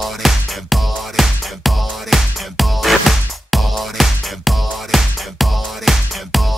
body and body, and body, and party, and body, and body, and.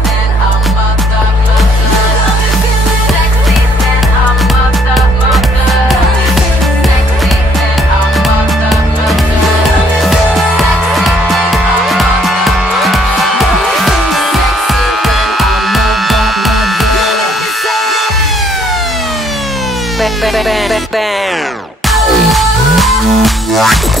One.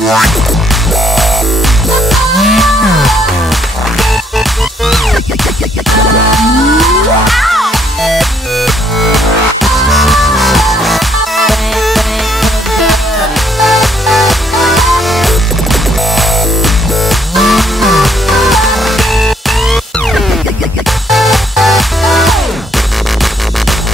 What?